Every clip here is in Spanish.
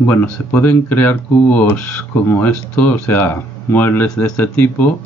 Bueno, se pueden crear cubos como esto, o sea, muebles de este tipo,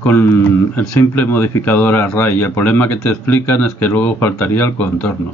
con el simple modificador array. El problema que te explican es que luego faltaría el contorno.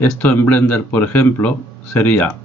Esto en Blender, por ejemplo, sería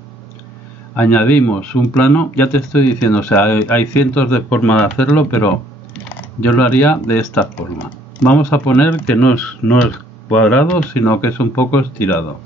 añadimos un plano, ya te estoy diciendo, o sea, hay, cientos de formas de hacerlo, pero yo lo haría de esta forma. Vamos a poner que no es cuadrado, sino que es un poco estirado.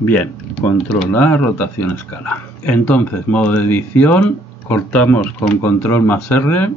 Bien, controlar, rotación, escala. Entonces, modo de edición, cortamos con control más R.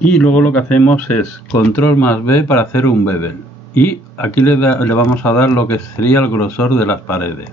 Y luego lo que hacemos es control más B para hacer un bevel. Y aquí le, vamos a dar lo que sería el grosor de las paredes.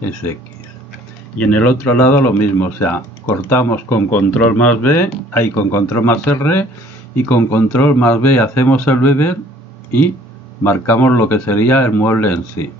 Es X. Y en el otro lado lo mismo, o sea, cortamos con control más B, ahí con control más R y con control más B hacemos el bevel y marcamos lo que sería el mueble en sí.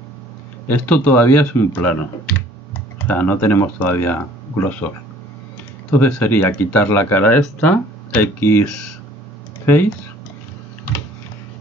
Esto todavía es un plano, o sea, no tenemos todavía grosor. Entonces sería quitar la cara esta, X face,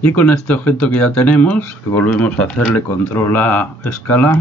y con este objeto que ya tenemos, que volvemos a hacerle control a escala,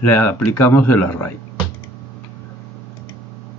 le aplicamos el array.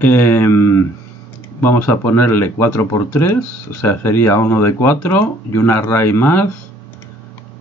Em, vamos a ponerle 4x3, o sea, sería uno de 4 y un array más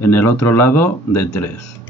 en el otro lado de 3.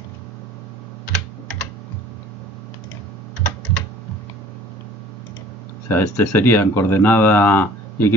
O sea, este sería en coordenada Y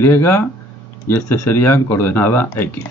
y este sería en coordenada X.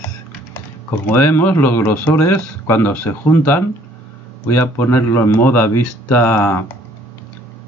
Como vemos, los grosores cuando se juntan, voy a ponerlo en moda vista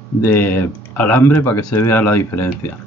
de alambre para que se vea la diferencia.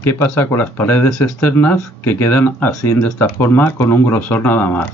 ¿Qué pasa con las paredes externas que quedan así de esta forma con un grosor nada más?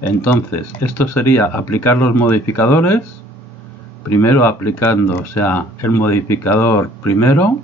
Entonces, esto sería aplicar los modificadores. Primero aplicando, o sea, el modificador primero,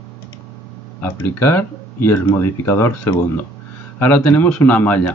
aplicar y el modificador segundo. Ahora tenemos una malla.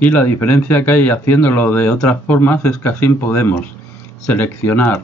Y la diferencia que hay haciéndolo de otras formas es que así podemos seleccionar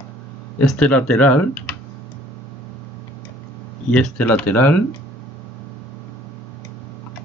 este lateral y este lateral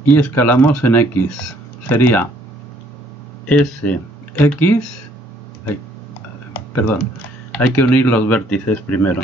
y escalamos en X. Sería S X, perdón, hay que unir los vértices primero.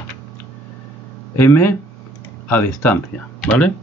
M a distancia, ¿vale?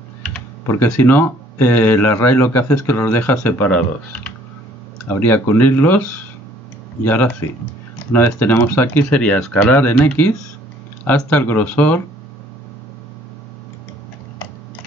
Porque si no, eh, el array lo que hace es que los deja separados. Habría que unirlos y ahora sí. Una vez tenemos aquí sería escalar en X hasta el grosor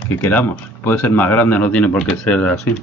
que queramos. Puede ser más grande, no tiene por qué ser así.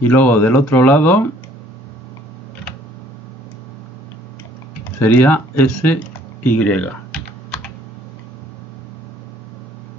Y luego del otro lado sería SY.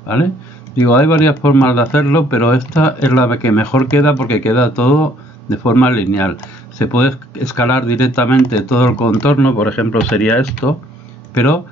¿Vale? Digo, hay varias formas de hacerlo, pero esta es la que mejor queda porque queda todo de forma lineal. Se puede escalar directamente todo el contorno, por ejemplo sería esto, pero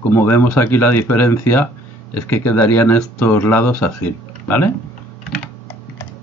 como vemos aquí la diferencia es que quedarían estos lados así, ¿vale?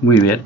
Muy bien.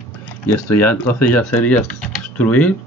Y esto ya entonces ya sería extruir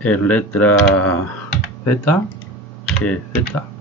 en letra Z, Z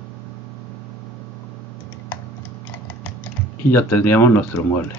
y ya tendríamos nuestro mueble.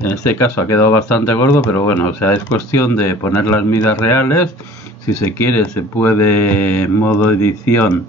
En este caso ha quedado bastante gordo, pero bueno, o sea, es cuestión de poner las medidas reales. Si se quiere, se puede en modo edición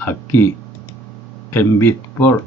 aquí en Bitport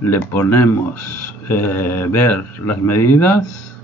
le ponemos eh, ver las medidas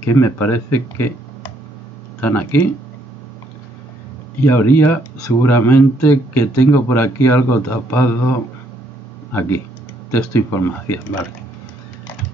que me parece que aquí. Y habría seguramente que tengo por aquí algo tapado aquí texto información vale.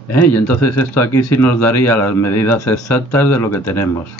¿Eh? y entonces esto aquí sí nos daría las medidas exactas de lo que tenemos.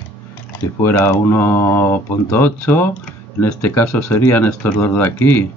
Si fuera 1.8 en este caso serían estos dos de aquí.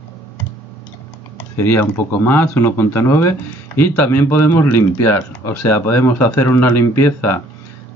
Sería un poco más 1.9 y también podemos limpiar o sea podemos hacer una limpieza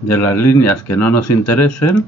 de las líneas que no nos interesen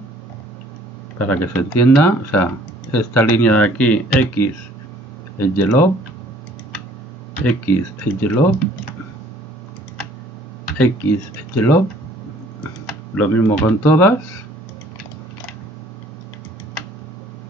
para que se entienda o sea esta línea de aquí x edge lob x edge lob x edge lob lo mismo con todas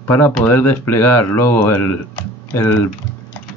para poder desplegar luego el, el,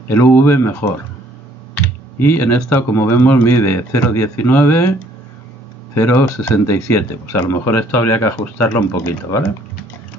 el UV mejor. Y en esta como vemos mide 0.19 0.67 pues a lo mejor esto habría que ajustarlo un poquito vale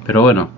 pero bueno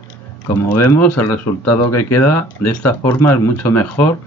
Como vemos, el resultado que queda de esta forma es mucho mejor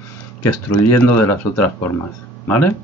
que extruyendo de las otras formas, ¿vale?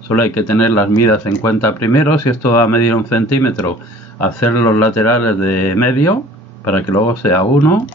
Solo hay que tener las medidas en cuenta primero, si esto va a medir un centímetro, hacer los laterales de medio, para que luego sea uno,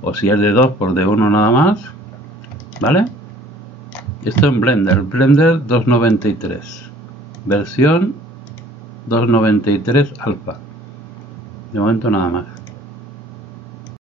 o si es de 2, por de uno nada más, ¿vale? Esto en Blender, Blender 293, versión 293 alfa. De momento nada más.